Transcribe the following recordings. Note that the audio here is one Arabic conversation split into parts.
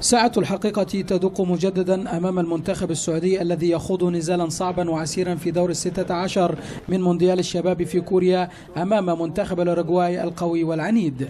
ساعة الحقيقة تدق مجددا أمام المنتخب السعودي الذي يخوض نزالا صعبا وعسيرا في دور الستة عشر من مونديال الشباب في كوريا أمام منتخب الأوروغواي القوي والعنيد.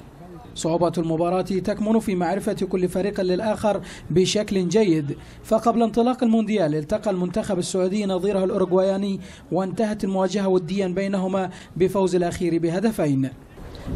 صعوبة المباراة تكمن في معرفة كل فريق للآخر بشكل جيد. فقبل انطلاق المونديال التقى المنتخب السعودي نظيره الأوروغواياني وانتهت المواجهة وديا بينهما بفوز الأخير بهدفين.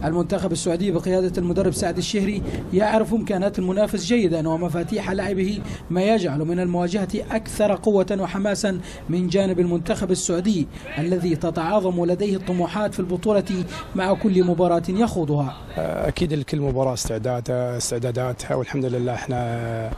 المنتخب السعودي بقيادة المدرب سعد الشهري يعرف إمكانات المنافس جيدا ومفاتيح لعبه ما يجعل من المواجهة أكثر قوة وحماسا من جانب المنتخب السعودي الذي تتعاظم لديه الطموحات في البطولة مع كل مباراة يخوضها. أكيد لكل مباراة استعداداتها استعداداتها والحمد لله إحنا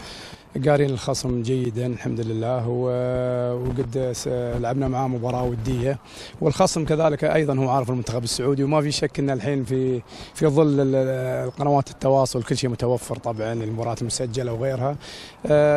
قارين الخصم جيدا الحمد لله. وقد لعبنا معاه مباراة ودية. والخصم كذلك أيضا هو عارف المنتخب السعودي وما في شك إن الحين في في ظل القنوات التواصل كل شيء متوفر طبعا المباريات المسجلة وغيرها.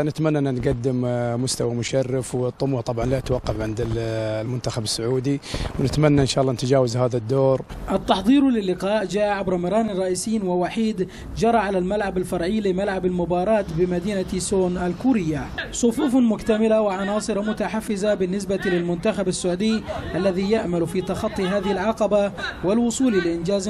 نتمنى أن نقدم مستوى مشرف والطموح طبعا لا يتوقف عند المنتخب السعودي. ونتمنى إن شاء الله نتجاوز هذا الدور. التحضير للقاء جاء عبر مران رئيسيين ووحيد جرى على الملعب الفرعي لملعب المباراة بمدينة الكورية. صفوف مكتملة وعناصر متحفزة بالنسبة للمنتخب السعودي الذي يأمل في تخطي هذه العقبة والوصول لإنجاز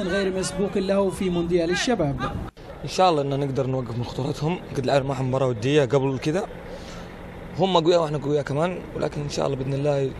غير مسبوق له في مونديال الشباب. إن شاء الله إن نقدر نوقف من خطورتهم. قد لعبنا معهم مباراة ودية قبل كذا هم أقوياء وإحنا أقوياء كمان. ولكن إن شاء الله بإذن الله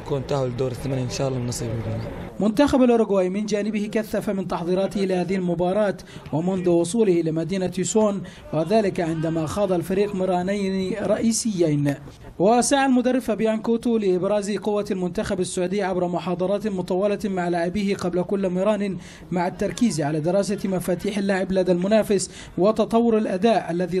يكون تأهل دور الثمانية إن شاء الله من نصيب الله منتخب الأوروغواي من جانبه كثف من تحضيراته لهذه المباراة ومنذ وصوله لمدينة سون وذلك عندما خاض الفريق مرانين رئيسيين. وسعى المدرب فابيان كوتو لإبراز قوة المنتخب السعودي عبر محاضرات مطولة مع لاعبيه قبل كل مران مع التركيز على دراسة مفاتيح اللعب لدى المنافس وتطور الأداء الذي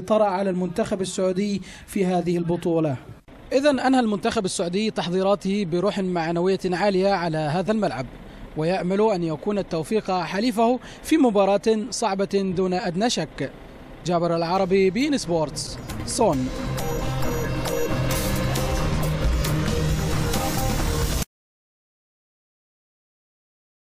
طرأ على المنتخب السعودي في هذه البطولة. إذا أنهى المنتخب السعودي تحضيراته بروح معنوية عالية على هذا الملعب ويأمل أن يكون التوفيق حليفه في مباراة صعبة دون أدنى شك. جابر العربي بين سبورتس صون